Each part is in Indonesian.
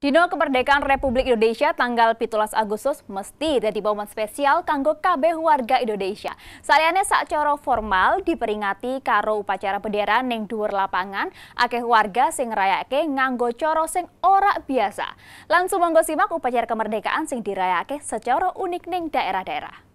Dino kemerdekaan Republik Indonesia tanggal 17 Agustus mesti jadi momen spesial kanggo KB warga Indonesia. Sayane sak coro formal diperingati karo upacara bendera ning dhuwur lapangan, akeh warga sing ngrayake nganggo coro sing ora biasa. Langsung monggo simak upacara kemerdekaan sing dirayake secara unik ning daerah-daerah.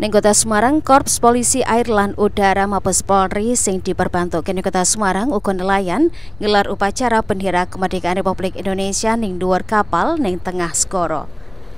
Ning Kota Semarang, Korps Polisi Air Lan Udara Mabes Polri sing diperbantu kene Kota Semarang uga nelayan ngelar upacara bendera kemerdekaan Republik Indonesia ning dhuwur kapal ning tengah skoro.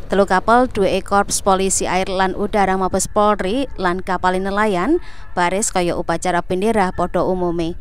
Telu kapal dua Korps Polisi Air Lan Udara Mabes Polri lan kapal nelayan baris kaya upacara bendera podo umume.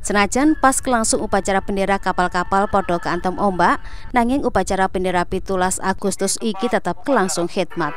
Senajan pas kelangsung upacara bendera kapal-kapal podo keantem ombak, nanging upacara bendera pitulas Agustus iki tetap kelangsung khidmat.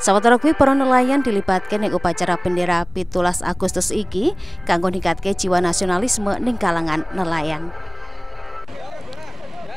Sawetara kuwi para nelayan dilibatkan ing upacara bendera 17 Agustus iki kanggo ningkatke jiwa nasionalisme ning kalangan nelayan.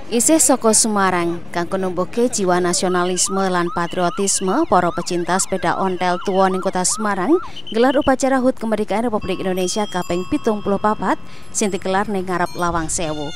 Isih saka Semarang kanggo numbuhke jiwa nasionalisme lan patriotisme para pecinta sepeda ontel tua ning kota Semarang gelar upacara HUT Kemerdekaan Republik Indonesia kaping 74 sing digelar ning ngarep Lawang Sewu.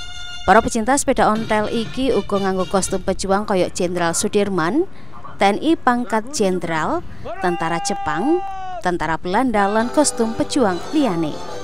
Para pecinta sepeda ontel iki uga nganggo kostum pejuang kaya Jenderal Sudirman, TNI pangkat jenderal, tentara Jepang, tentara Belanda lan kostum pejuang liyane.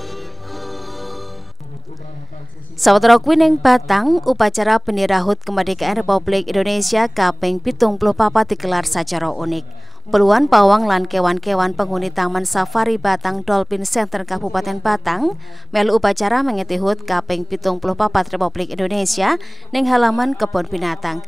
Sawetara kuwi ning Batang, upacara bendera HUT Kemerdekaan Republik Indonesia kaping 74 digelar secara unik. Puluhan pawang lan kewan-kewan penghuni Taman Safari Batang Dolphin Center Kabupaten Batang melu upacara mengeti HUT kaping 74 Republik Indonesia ning halaman kebun binatang.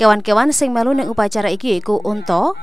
Kewan-kewan sing melu ning upacara iki iku unta,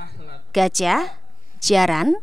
gajah, jaran,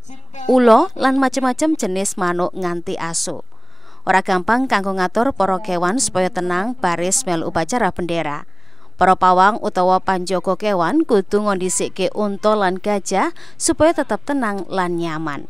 ulo lan macam-macam jenis manuk nganti asu. Ora gampang kanggo ngatur para kewan supaya tenang baris melu upacara bendera. Para pawang utawa panjogo kewan kudu ngondisikke unta lan gajah supaya tetap tenang lan nyaman.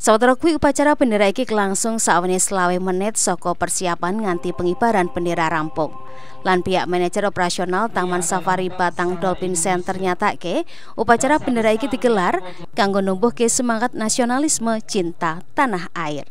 Saudara kuwi upacara bendera iki langsung sawane selawe menit saka persiapan nganti pengibaran bendera rampung. Lan pihak manajer operasional Taman Safari Batang Dolphin Center nyatake upacara bendera iki digelar kanggo numbuhke semangat nasionalisme cinta tanah air.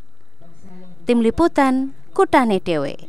Tim liputan Kutane Dewe.